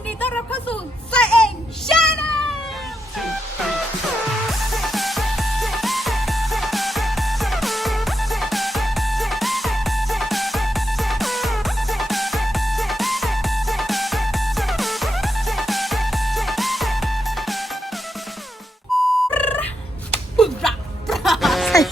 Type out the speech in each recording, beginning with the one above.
ยินดีต้อนรับเข้าสู่ใส่เองชาแน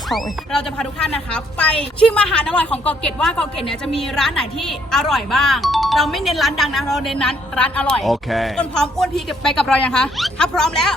เขาเราจะพาทุกท่านนะคะ ไปชิมอาหารอร่อยของเกาะเกร็ดว่าเกาะเกร็ดเนี่ยจะมีร้านไหนที่อร่อยบ้าง เราไม่เน้นร้านดังนะเราเน้นร้านร้านอร่อย Okay. คนพร้อมอ้วนพีไปกับเรายังคะถ้าพร้อมแล้ว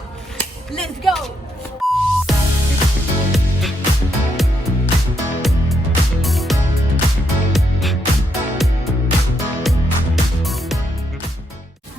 let's go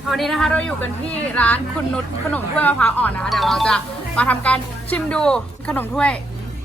วันนี้นะคะเราอยู่กันที่ร้านคุณนุชขนมถ้วยมะพร้าวอ่อนนะคะเดี๋ยวเราจะมาทำการชิมดูขนมถ้วย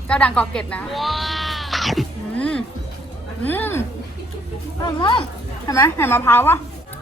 เจ้าดังกอเกตนะอืมอืมอร่อยมากเห็นไหมเห็นมะพร้าวปะ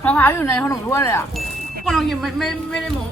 มะพร้าวอยู่ในขนมถ้วยเลยอะคนลองกินไม่ไม่ไม่ได้โม้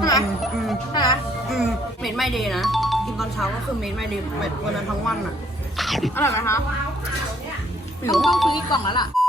ใช่ไหมอืมใช่ไหมอืมเม็ดไม่ดีนะ กินตอนเช้าก็คือเม็ดไม่ดีเม็ดวันนั้นทั้งวันอะอร่อยไหมคะต้องต้องซื้ออีกกล่องแล้วล่ะและ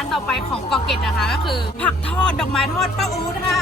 านเด็ดร้านต่อไปของเกาะเกร็ดนะคะ ก็คือ ผักทอดดอกไม้ทอดป้าอูดค่ะ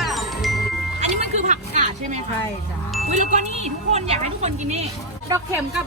อันนี้มันคือผักกาดใช่ไหมคะใช่จ้ะอุ้ยแล้วก็นี่ทุกคนอยากให้ทุกคนกินนี่ดอกเข็มกับ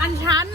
อัญชัน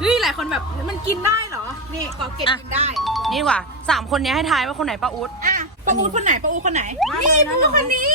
เฮ้ยหลายคนแบบมันกินได้เหรอ นี่เกาะเกร็ดกินได้ นี่ดีกว่าสามคนนี้ให้ทายว่าคนไหนป้าอุ๊ดอะป้าอูดคนไหนป้าอูดคนไหนนั่นนี่เลยนั่ป้านอูดเลยคนนี้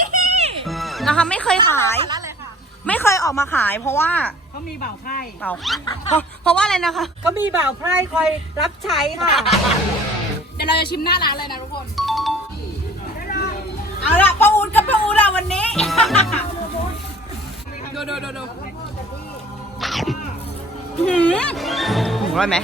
นะคะไม่เคยขาย ร้านเลยค่ะไม่เคยออกมาขาย เพราะว่าเขามีบ่าวไพร่เปล่าเพราะเพราะว่าอะไรนะคะ ก็มีบ่าวไพร่คอยรับใช้ค่ะเดี๋ยวเราจะชิมหน้าร้านเลยนะทุกคน เอาละป้าอูดกับป้าอูดอะวันนี้ ดูดูดูดูหืมอร่อยไหม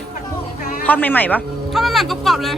ทอดใหม่ๆปะข้าวมันหมักกรอบๆเลย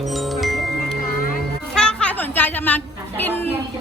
ถ้าใครสนใจจะมากิน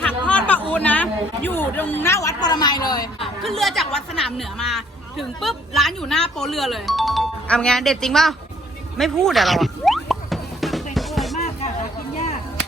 ผักทอดปลาอูนนะ อยู่ตรงหน้าวัดปรมัยเลย ขึ้นเรือจากวัดสนามเหนือมา ถึงปุ๊บร้านอยู่หน้าโป๊ะเรือเลยอะไงเด็ดจริงเปล่าไม่พูดอะเราอะ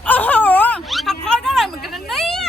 โอ้โหผักทอดก็อร่อยเหมือนกันนะเนี่ย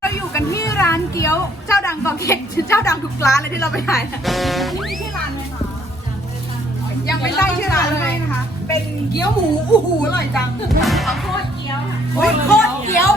เราอยู่กันที่ร้านเกี๊ยว เจ้าดังกอเก็ตเจ้าดังทุกร้านเลยที่เราไปถ่ายนะอันนี้มีชื่อร้านไหมคะยังไม่ได้ชื่อร้านเลยนะคะ เป็นเกี๊ยวหมูอู้หูอร่อยจังโคตรเกี๊ยวโอ้ยโคตรเกี๊ยว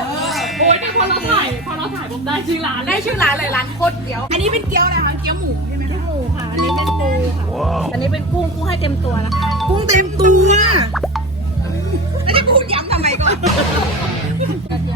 โอ้ยนี่พอเราถ่ายพอเราถ่ายผมได้ชื่อร้านได้ชื่อร้านเลยร้านโคตรเกี๊ยว อันนี้เป็นเกี๊ยวอะไรคะเกี๊ยวหมูใช่ไหมคะหมูค่ะ อันนี้เป็นปูค่ะ อันนี้เป็นกุ้งกุ้งให้เต็มตัวนะคะ กุ้งเต็มตัวแล้ว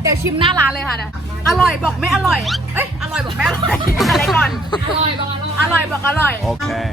เดี๋ยวชิมหน้าร้านเลยค่ะเดี๋ยวอร่อยบอกไม่อร่อย เอ้ยอร่อยบอกไม่อร่อย อะไรก่อน อร่อยก่อนอร่อยบอกอร่อย Okay.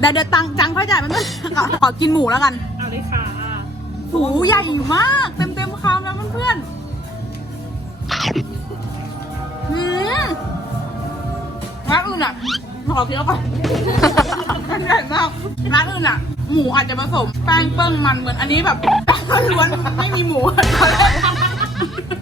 เดี๋ยวเดี๋ยวตังค์จังค่อยจ่ายมันด้วยขอขอกินหมูแล้วกัน เอาเลยค่ะหูใหญ่มาก เต็มเต็มๆคำนะเพื่อนๆหืมร้านอื่นอะขอเคี้ยวก่อนมันใหญ่มากร้านอื่นอะ หมูอาจจะผสมแป้งเปิ้งมันเหมือนอันนี้แบบแป้งล้วนไม่มีหมู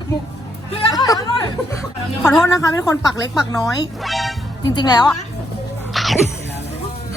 หมูเพื่ออร่อยอร่อยขอโทษนะคะเป็นคนปักเล็กปักน้อย จริง ๆ แล้วอะ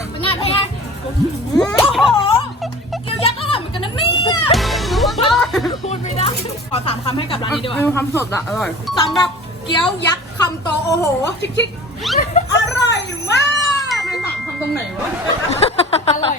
เป็นไงเป็นไงโอ้โหเกี๊ยวยักษ์อร่อยเหมือนกันนะเนี่ยพูดไม่ได้ขอสามคำให้กับร้านนี้ดีกว่ามีความสดอะอร่อยสำหรับเกี๊ยวยักษ์คำโตโอ้โหชิคชิคๆอร่อยมากเป็นสามคำตรงไหนวะ อร่อย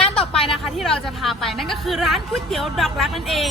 ร้านต่อไปนะคะที่เราจะพาไปนั่นก็คือร้านก๋วยเตี๋ยวดอกรักนั่นเอง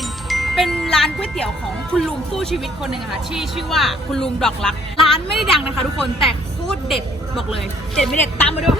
เป็นร้านก๋วยเตี๋ยวของคุณลุงสู้ชีวิตคนหนึ่งอะค่ะที่ชื่อว่าคุณลุงดอกรัก ร้านไม่ได้ดังนะคะ ทุกคนแต่โคตรเด็ดบอกเลย เด็ดไม่เด็ดตามมาด้วย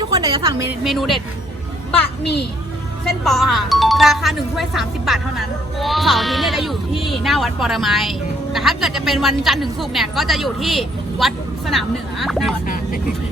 ทุกคนเดี๋ยวจะสั่งเมเมนูเด็ดบะหมี่เส้นปอค่ะ ราคาหนึ่งถ้วย 30 บาทเท่านั้นเสาร์อาทิตย์เนี่ยจะอยู่ที่หน้าวัดปรมัยแต่ถ้าเกิดจะเป็นวันจันทร์ถึงศุกร์เนี่ยก็จะอยู่ที่วัดสนามเหนือหน้าวัดอยู่ที่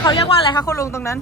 เขาเรียกว่าอะไรคะคุณลุงตรงนั้น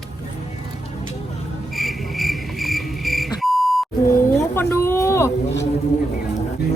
โอ้โหคนดู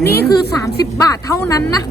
นี่คือ 30 บาทเท่านั้นนะ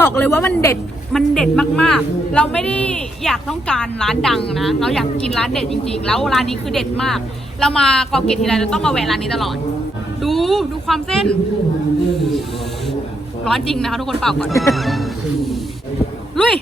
บอกเลยว่ามันเด็ด มันเด็ดมากๆ เราไม่ได้อยากต้องการร้านดังนะ เราอยากกินร้านเด็ดจริงๆ แล้วร้านนี้คือเด็ดมาก เรามากอเกตทีไรเราต้องมาแวะร้านนี้ตลอด ดูดูความเส้น ร้อนจริงนะคะทุกคนเปล่าก่อน ลุย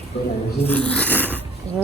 โอ้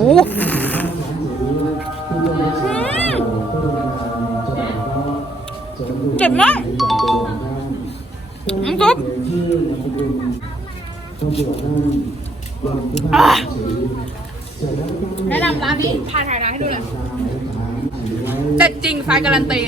เจ็บมากน้ำซุปอะแนะนำร้านนี้ถ่ายถ่ายร้านให้ดูเลยเจ็ดจริงไฟการันตี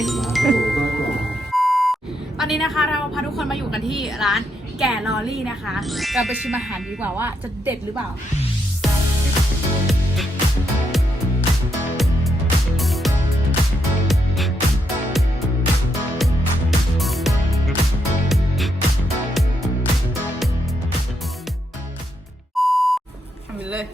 ตอนนี้นะคะเราพาทุกคนมาอยู่กันที่ร้านแก่ลอรี่นะคะ เราไปชิมอาหารดีกว่าว่าจะเด็ดหรือเปล่า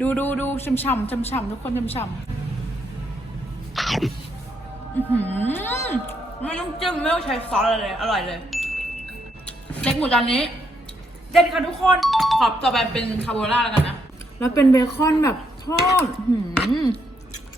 ดูดูดูช่ำช่ำช่ำช่ำทุกคนช่ำช่ำไม่ต้องจิ้มไม่ต้องใช้ซอสอะไรเลย อร่อยเลย เล็กหมูจานนี้ เด็ดค่ะทุกคน ขอบต่อไปเป็นคาโบนาร่าแล้วกันนะ แล้วเป็นเบคอนแบบทอดหือ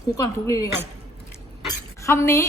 คลุกก่อนคุกดีๆก่อนคำนี้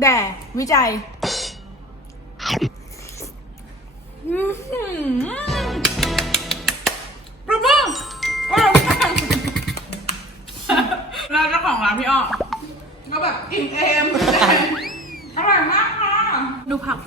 แด่วิจัย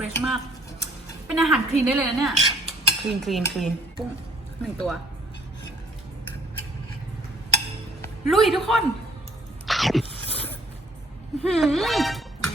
รชมาก เป็นอาหารคลีนได้เลยนะเนี่ย คลีนคลีนคลีนกุ้งหนึ่งตัว ลุยทุกคนอื้อหือ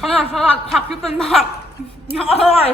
ขนาดสลัดผักที่เป็นผักยังอร่อย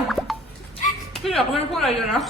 พี่เหลือก็ไม่ได้พูดอะไรเลยนะ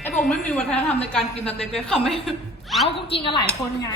ไอ้ผมไม่มีวัฒนธรรมในการกินสเต็กเลยค่ะไม่เอ้าก็กินกันหลายคนไง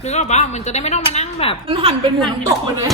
หรือว่ามันจะได้ไม่ต้องมานั่งแบบ มันหั่นเป็นหมูน้ำตกไปเลย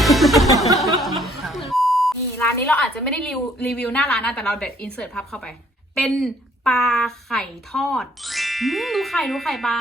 นี่ ร้านนี้เราอาจจะไม่ได้รีวิวรีวิวหน้าร้านนะแต่เราเด็ดอินเสิร์ตภาพเข้าไป เป็นปลาไข่ทอดอืมดูไข่ดูไข่ปลา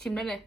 ชิมได้เลย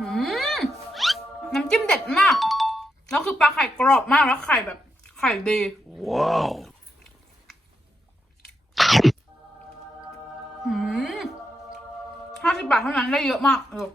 อืมน้ำจิ้มเด็ดมาก แล้วคือปลาไข่กรอบมากแล้วไข่แบบ ไข่ดี ว้าวอืมห้าสิบบาทเท่านั้นได้เยอะมากเออ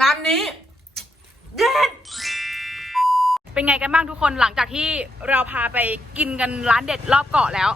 ร้านนี้ เด็ด เป็นไงกันบ้างทุกคนหลังจากที่เราพาไปกินกันร้านเด็ดรอบเกาะแล้ว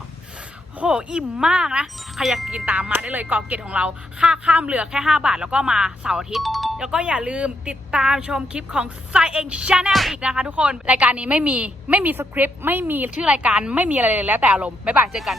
โหอิ่มมากนะใครอยากกินตามมาได้เลยเกาะเกร็ดของเรา ค่าข้ามเรือแค่ 5 บาทแล้วก็มาเสาร์อาทิตย์ แล้วก็อย่าลืมติดตามชมคลิปของ s ซเองชาแนลอีกนะคะทุกคน รายการนี้ไม่มีไม่มีสคริปต์ไม่มีชื่อรายการไม่มีอะไรเลยแล้วแต่อารมณ์บ๊ายบายเจอกัน